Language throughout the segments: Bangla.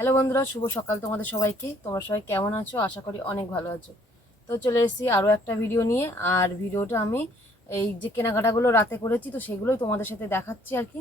হ্যালো বন্ধুরা, শুভ সকাল তোমাদের সবাইকে। তোমরা সবাই কেমন আছো? আশা করি অনেক ভালো আছো। তো চলে এসেছি আরও একটা ভিডিও নিয়ে। আর ভিডিওটা আমি এই যে কেনাকাটাগুলো রাতে করেছি, তো সেগুলোই তোমাদের সাথে দেখাচ্ছি আর কি।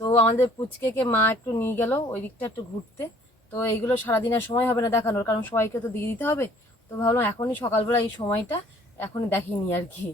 তো আমাদের পুচকেকে মা একটু নিয়ে গেল ওই দিকটা একটু ঘুরতে। তো এইগুলো সারাদিনের সময় হবে না দেখানোর, কারণ সবাইকে তো দিয়ে দিতে হবে। তো ভাবলাম এখনই সকালবেলা এই সময়টা এখনই দেখিনি আর কি।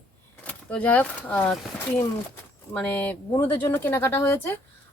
তো যাই হোক মানে বুনুদের জন্য কেনাকাটা হয়েছে,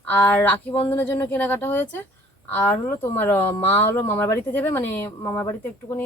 আর রাখি বন্ধনের জন্য কেনাকাটা হয়েছে। আর হলো তোমার মা হলো মামার বাড়িতে যাবে মানে মামার বাড়িতে একটুখানি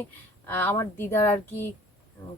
আমার দিদার আর কি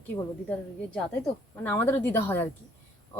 কি বলব, দিদার ইয়ে যা, তাই তো? মানে আমাদেরও দিদা হয় আর কি।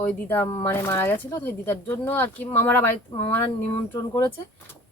ওই দিদা মানে মারা গেছিল তো ওই দিদার জন্য আর কি মামারা বাড়ি, মামারা নিমন্ত্রণ করেছে।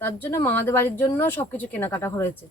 তার জন্য মামাদের বাড়ির জন্য সব কিছু কেনাকাটা হয়েছে।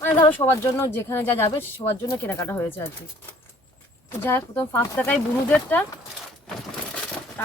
মানে ধরো সবার জন্য যেখানে যা যাবে, সবার জন্য কেনাকাটা হয়েছে আর কি। যাই হোক, প্রথম ফার্স্ট দেখাই বুনুদেরটা।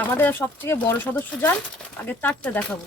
আমাদের সবথেকে বড় সদস্য যান, আগে তারটা দেখাবো।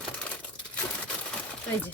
এই যে।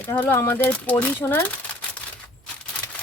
এটা হলো আমাদের পরি সোনার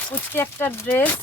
পুচকে একটা ড্রেস,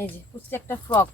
এই যে পুচকে একটা ফ্রক।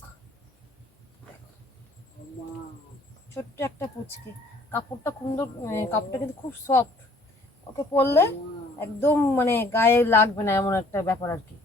ছোট্ট একটা পুচকে কাপড়টা সুন্দর কাপড়টা কিন্তু খুব সফট ওকে পরলে একদম মানে গায়ে লাগবে না এমন একটা ব্যাপার আর কি।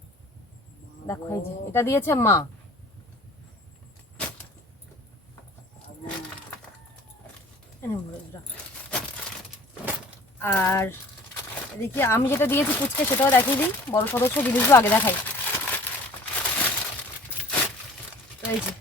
দেখো এই যে, এটা দিয়েছে মা। আর এদিকে আমি যেটা দিয়েছি পুচকে, সেটাও দেখিয়ে দিই বড় সদস্য জিনিসগুলো আগে দেখাই। এই যে,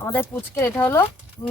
আমাদের পুচকের এটা হলো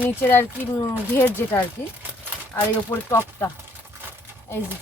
নিচের আর কি ঘের যেটা আর কি, আর এই ওপরে টপটা। এই যে,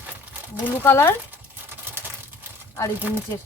ব্লু কালার আর এই যে নিচের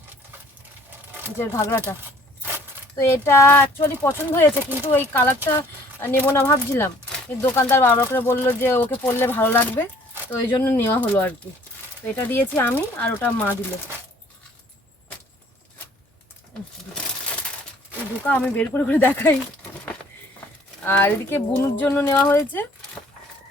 নিচের ঘাগরাটা তো এটা অ্যাকচুয়ালি পছন্দ হয়েছে, কিন্তু ওই কালারটা নেব না ভাবছিলাম। দোকানদার বারবার করে বলল যে ওকে পরলে ভালো লাগবে। তো এই জন্য নেওয়া হলো আর কি। তো এটা দিয়েছি আমি আর ওটা মা দিল। দুকা আমি বের করে করে দেখাই। আর এদিকে বুনুর জন্য নেওয়া হয়েছে।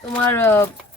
তোমার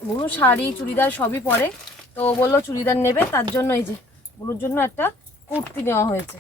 বুনু শাড়ি, চুড়িদার সবই পরে। তো বলল চুড়িদার নেবে, তার জন্য এই যে বুনুর জন্য একটা কুর্তি নেওয়া হয়েছে।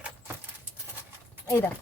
এই দেখ।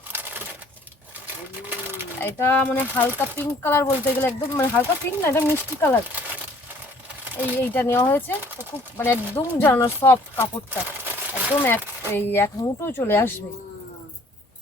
এটা মানে হালকা পিঙ্ক কালার বলতে গেলে একদম মানে হালকা পিঙ্ক না, এটা মিষ্টি কালার এই এইটা নেওয়া হয়েছে। তো খুব মানে একদম জানো সফট কাপড়টা। একদম এক, এই এক মুঠো চলে আসবে।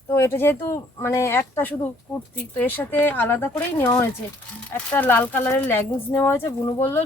তো এটা যেহেতু মানে একটা শুধু কুর্তি, তো এর সাথে আলাদা করেই নেওয়া হয়েছে। একটা লাল কালারের লেগিংস নেওয়া হয়েছে। বুনু বলল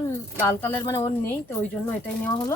লাল কালার মানে ওর নেই, তো ওই জন্য এটাই নেওয়া হলো।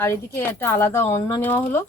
আর এদিকে একটা আলাদা অন্য নেওয়া হলো।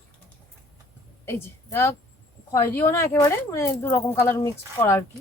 এই যে খয়েরিও না একেবারে মানে দু রকম কালার মিক্স করা আর কি।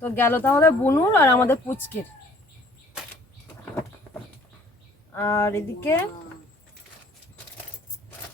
তো গেল তাহলে বুনুর আর আমাদের পুচকের। আর এদিকে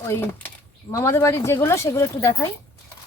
ওই মামাদের বাড়ির যেগুলো, সেগুলো একটু দেখাই।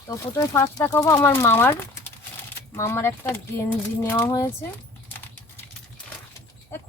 তো প্রথমে ফার্স্ট দেখাবো আমার মামার। মামার একটা গেঞ্জি নেওয়া হয়েছে।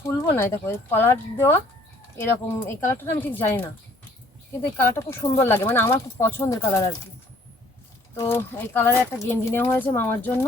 খুলবো না এটা কলার দেওয়া এরকম, এই কালারটা আমি ঠিক জানি না। কিন্তু এই কালারটা খুব সুন্দর লাগে মানে আমার খুব পছন্দের কালার আর কি। তো এই কালারে একটা গেঞ্জি নেওয়া হয়েছে মামার জন্য।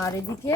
আর এদিকে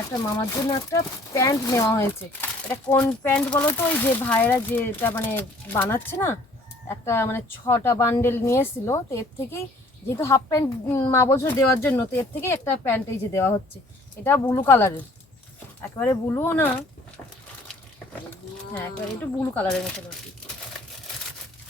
একটা মামার জন্য একটা প্যান্ট নেওয়া হয়েছে। এটা কোন প্যান্ট বলো তো? ওই যে ভাইরা যেটা মানে বানাচ্ছে না, একটা মানে ছটা বান্ডেল নিয়ে তো এর থেকেই যেহেতু হাফ প্যান্ট মা বলছিল দেওয়ার জন্য, তো এর থেকেই একটা প্যান্ট এই যে দেওয়া হচ্ছে। এটা ব্লু কালারের। একেবারে ব্লুও না। হ্যাঁ একেবারে একটু ব্লু কালারের কি।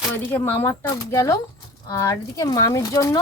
তো এদিকে মামারটা গেল, আর এদিকে মামির জন্য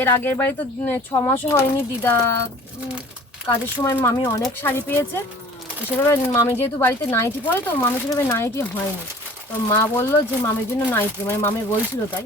এর আগের বাড়ি তো ছ মাসও হয়নি, দিদা কাজের সময় মামি অনেক শাড়ি পেয়েছে। সেভাবে মামি যেহেতু বাড়িতে নাইটি পরে তো মামি সেভাবে নাইটি হয়নি। তো মা বলল যে মামির জন্য নাইটি মানে মামি বলছিল তাই।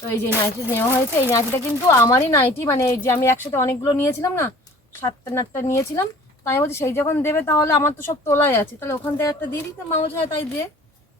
তো এই যে নাইটি নেওয়া হয়েছে এই নাইটিটা কিন্তু আমারই নাইটি মানে এই যে আমি একসাথে অনেকগুলো নিয়েছিলাম না সাতটা নাটটা নিয়েছিলাম তাই বলছি সেই যখন দেবে তাহলে আমার তো সব তোলাই আছে। তাহলে ওখান থেকে একটা দিয়ে তো মা বলছে "হ্যাঁ, তাই দিয়ে।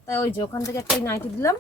তাই ওই যে ওখান থেকে একটা নাইটি দিলাম।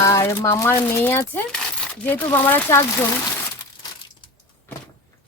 আর মামার মেয়ে আছে যেহেতু মামারা চারজন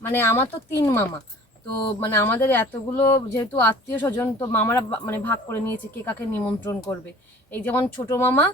মানে আমার তো তিন মামা। তো মানে আমাদের এতগুলো যেহেতু আত্মীয় স্বজন, তো মামারা মানে ভাগ করে নিয়েছে কে কাকে নিমন্ত্রণ করবে। এই যেমন ছোট মামা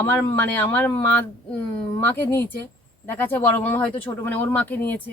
আমার মানে আমার মা মাকে নিয়েছে। দেখা যাচ্ছে বড় মামা হয়তো ছোট মানে ওর মাকে নিয়েছে।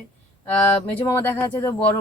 মেজো মামা দেখা যাচ্ছে তো বড়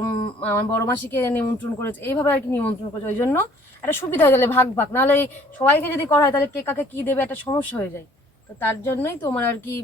আমার বড় মাসিকে নিমন্ত্রণ করেছে। এইভাবে আর কি নিমন্ত্রণ করেছে। ওই জন্য একটা সুবিধা হয়ে গেলে ভাগ ভাগ। নাহলে সবাইকে যদি করা হয়, তাহলে কে কাকে কী দেবে একটা সমস্যা হয়ে যায়। তো তার জন্যই তোমার আর কি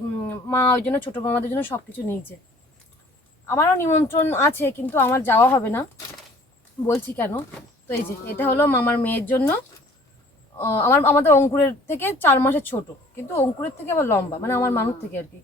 মা ওই জন্য ছোটো মামাদের জন্য সব কিছু নিয়েছে। আমারও নিমন্ত্রণ আছে, কিন্তু আমার যাওয়া হবে না। বলছি কেন? তো এই যে, এটা হলো মামার মেয়ের জন্য। আমার, আমাদের অঙ্কুরের থেকে চার মাসের ছোট, কিন্তু অঙ্কুরের থেকে আবার লম্বা মানে আমার মানুষ থেকে আর কি।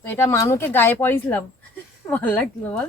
তো এটা মানুকে গায়ে পরিয়েছিলাম ভালো লাগল, বল।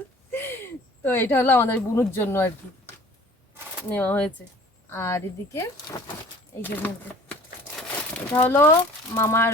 তো এটা হলো আমাদের বুনুর জন্য আর কি, নেওয়া হয়েছে। আর এদিকে, এই যে এটা হলো মামার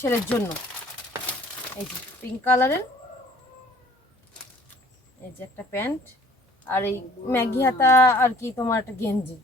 ছেলের জন্য। এই যে পিঙ্ক কালারের এই যে একটা প্যান্ট আর এই ম্যাগি হাতা আর কি তোমার একটা গেঞ্জি।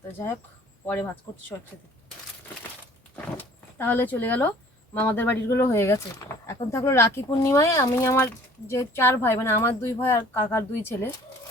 তো যাই হোক, পরে ভাজ করছ একসাথে। তাহলে চলে গেল, মামাদের বাড়িগুলো হয়ে গেছে। এখন থাকল রাখি পূর্ণিমায়, আমি আমার যে চার ভাই মানে আমার দুই ভাই আর কাকার দুই ছেলে,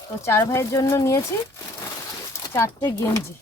তো চার ভাইয়ের জন্য নিয়েছি চারটে গেঞ্জি।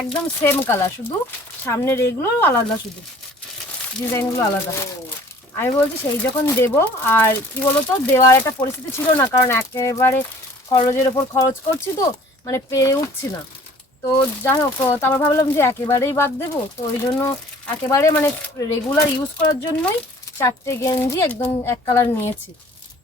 একদম সেম কালার শুধু সামনের এগুলো আলাদা শুধু ডিজাইনগুলো আলাদা। আমি বলছি সেই যখন দেব, আর কি বলতো, দেওয়ার একটা পরিস্থিতি ছিল না, কারণ একেবারে খরচের ওপর খরচ করছি তো মানে পেরে উঠছি না। তো যাই হোক তারপর ভাবলাম যে একেবারেই বাদ দেবো, তো ওই জন্য একেবারে মানে রেগুলার ইউজ করার জন্যই চারটে গেঞ্জি একদম এক কালার নিয়েছি।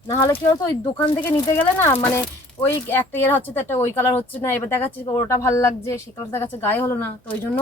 নাহলে কি হতো ওই দোকান থেকে নিতে গেলে না মানে ওই একটা ইয়ের হচ্ছে তো একটা ওই কালার হচ্ছে না, এবার দেখাচ্ছি ওটা ভালো লাগছে সে কালার দেখাচ্ছে গায়ে হলো না, তো ওই জন্য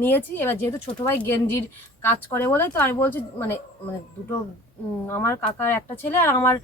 নিয়েছি। এবার যেহেতু ছোটো ভাই গেঞ্জির কাজ করে বলে, তো আমি বলছি মানে মানে দুটো আমার কাকার একটা ছেলে আর আমার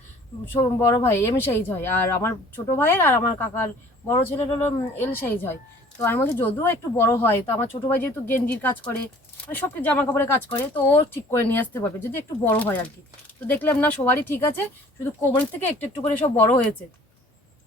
বড় ভাই এম সাইজ হয়, আর আমার ছোট ভাইয়ের আর আমার কাকার বড় ছেলের হলো এল সাইজ হয়। তো আমি বলছি যদিও একটু বড় হয়, তো আমার ছোট ভাই যেহেতু গেঞ্জির কাজ করে মানে সব কিছু জামা কাপড়ের কাজ করে, তো ও ঠিক করে নিয়ে আসতে পারবে, যদি একটু বড় হয় আর কি। তো দেখলাম না, সবারই ঠিক আছে, শুধু কোমরের থেকে একটু একটু করে সব বড় হয়েছে।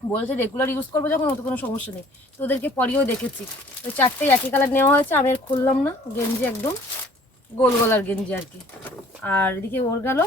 বলেছে রেগুলার ইউজ করব যখন অত কোনো সমস্যা নেই। তো ওদেরকে পরিয়েও দেখেছি। তো চারটেই একই কালার নেওয়া হয়েছে, আমি আর খুললাম না। গেঞ্জি একদম, গোল গলার গেঞ্জি আর কি। আর এদিকে ওর গেল,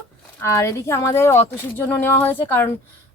আর এদিকে আমাদের অতসীর জন্য নেওয়া হয়েছে, কারণ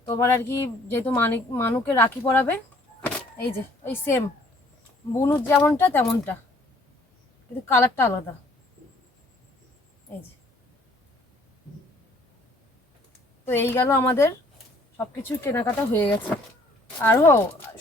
তোমার আর কি যেহেতু মানিক, মানুকে রাখি পরাবে, এই যে, ওই সেম বুনুর যেমনটা, তেমনটা। কিন্তু কালারটা আলাদা। এই যে। তো এই গেল আমাদের সব কিছু কেনাকাটা হয়ে গেছে। আর হো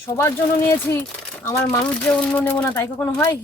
সবার জন্য নিয়েছি। আমার মানুষ যে অন্য নেব না তাই কখনো হয়?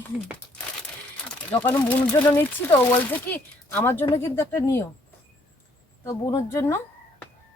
যখন বুনুর জন্য নিচ্ছি তো বলছে কি আমার জন্য কিন্তু একটা নিও। তো বুনুর জন্য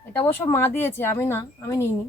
এটা অবশ্য মা দিয়েছে আমি না আমি নিইনি।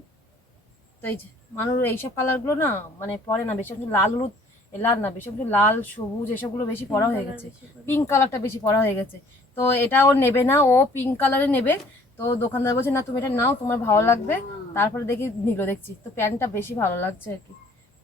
তো এই যে মানুষ এইসব কালারগুলো না মানে পরে না বেশি একটু লাল হলুদ এ লাল না বেশি একটু লাল সবুজ এসবগুলো বেশি পরা হয়ে গেছে। পিঙ্ক কালারটা বেশি পরা হয়ে গেছে। তো এটা ও নেবে না ও পিঙ্ক কালারে নেবে। তো দোকানদার বলছে না তুমি এটা নাও তোমার ভালো লাগবে। তারপরে দেখি নিল দেখছি। তো প্যান্টটা বেশি ভালো লাগছে আর কি।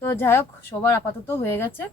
তো যাই হোক সবার আপাতত হয়ে গেছে।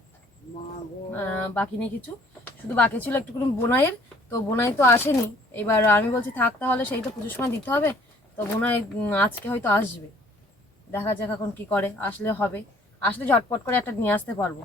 বাকি নেই কিছু। শুধু বাকি ছিল একটুখানি বোনাইয়ের। তো বোনাই তো আসেনি। এবার আমি বলছি থাক তাহলে সেই তো পুজোর সময় দিতে হবে। তো বোনাই আজকে হয়তো আসবে। দেখা যাক এখন কি করে। আসলে হবে। আসলে ঝটপট করে একটা নিয়ে আসতে পারব।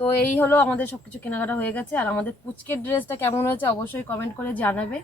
তো এই হলো আমাদের সব কিছু কেনাকাটা হয়ে গেছে। আর আমাদের পুচকের ড্রেসটা কেমন হয়েছে অবশ্যই কমেন্ট করে জানাবে।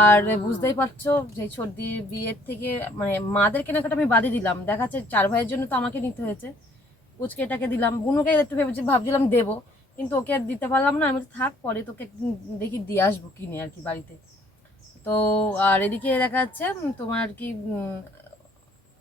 আর বুঝতেই পারছ যে সর্দির বিয়ের থেকে মানে মাদের কেনাকাটা আমি বাদে দিলাম। দেখা যাচ্ছে চার ভাইয়ের জন্য তো আমাকে নিতে হয়েছে। পুচকেটাকে দিলাম। বুনুকে একটু ভেবেছি, ভাবছিলাম দেবো, কিন্তু ওকে আর দিতে পারলাম না। আমি থাক, পরে তোকে দেখি, দিয়ে আসব কিনে আর কি বাড়িতে। তো, আর এদিকে দেখা যাচ্ছে তোমার কি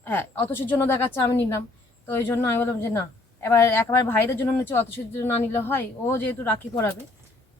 হ্যাঁ অতসের জন্য দেখা যাচ্ছে আমি নিলাম। তো ওই জন্য আমি বললাম যে, না এবার একবার ভাইদের জন্য নিচ্ছে জন্য না নিলে হয়, ও যেহেতু রাখি পরাবে,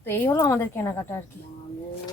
তো এই হলো আমাদের কেনাকাটা আর কি।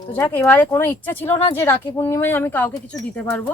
তো যাক, এবারে কোনো ইচ্ছা ছিল না যে রাখি পূর্ণিমায় আমি কাউকে কিছু দিতে পারব।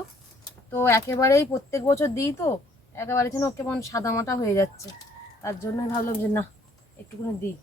তো একেবারেই প্রত্যেক বছর দিই তো, একেবারে যেন ওকে কেমন সাদামাটা হয়ে যাচ্ছে। তার জন্যই ভাবলাম যে না, একটুখানি দিই।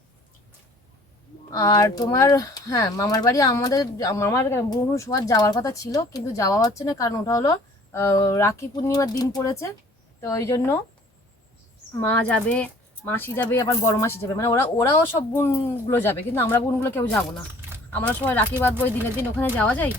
আর তোমার হ্যাঁ মামার বাড়ি আমাদের, মামার বহু সবার যাওয়ার কথা ছিল, কিন্তু যাওয়া হচ্ছে না, কারণ ওটা হলো রাখি পূর্ণিমার দিন পড়েছে। তো ওই জন্য মা যাবে, মাসি যাবে, আবার বড় মাসি যাবে। মানে ওরা ওরাও সব বোনগুলো যাবে, কিন্তু আমরা বোনগুলো কেউ যাব না। আমরা সবাই রাখি বাঁধবো, ওই দিনের দিন ওখানে যাওয়া যায়?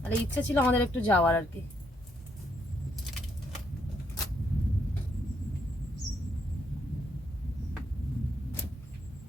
তাহলে ইচ্ছে ছিল আমাদের একটু যাওয়ার আর কি।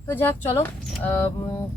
তো যাক, চলো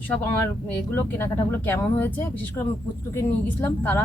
সব আমার এগুলো, কেনাকাটাগুলো কেমন হয়েছে? বিশেষ করে আমি পুচকুকে নিয়ে গেছিলাম, তারা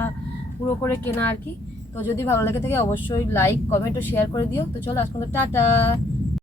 পুরো করে কেনা আর কি। তো যদি ভালো লেগে থাকে, অবশ্যই লাইক কমেন্ট ও শেয়ার করে দিও। তো চলো আজকে টাটা।